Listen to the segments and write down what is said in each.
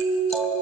느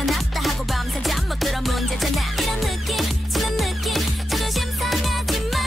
줬다 놨다 하고 밤새 잠 못 들어 문제잖아. 이런 느낌 지난 느낌 자존심 상하지만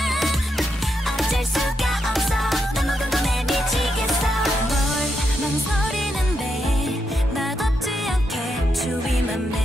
어쩔 수가 없어. 너무 궁금해 미치겠어. 뭘 망설이는데 맛없지 않게 주위만 맴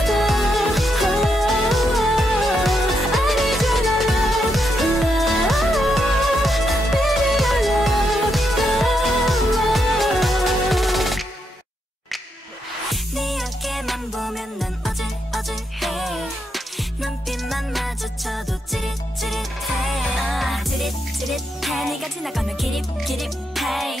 찌릿찌릿해. 네가 지나가면 기립 기립해.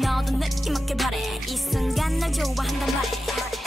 너도 느낌 없길 바래. 이 순간 날 좋아한단 말해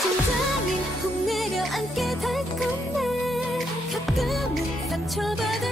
심장이 훅 내려앉게 달콤해 가끔은 상처받을